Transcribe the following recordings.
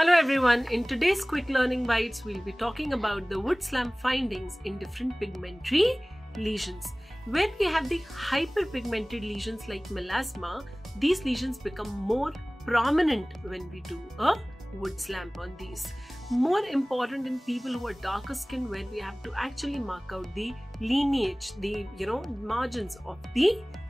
Hello everyone, in today's Quick Learning Bytes, we'll be talking about the Wood's lamp findings in different pigmentary lesions. When we have the hyperpigmented lesions like melasma, these lesions become more prominent when we do a Wood's lamp on these. More important in people who are darker skinned where we have to actually mark out the lineage, the you know margins of the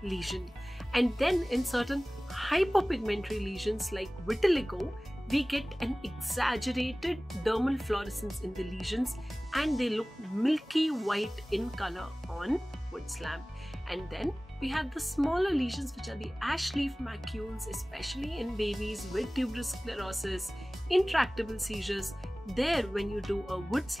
lesion. And then in certain hypopigmentary lesions like vitiligo, we get an exaggerated dermal fluorescence in the lesions and they look milky white in color on Wood's lamp. And then we have the smaller lesions which are the ash leaf macules, especially in babies with tuberous sclerosis, intractable seizures. There, when you do a Wood's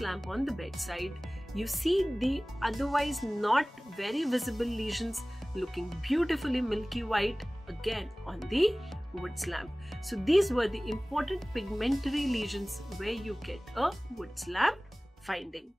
lamp on the bedside, you see the otherwise not very visible lesions looking beautifully milky white again on the Wood's lamp. So these were the important pigmentary lesions where you get a Wood's lamp finding.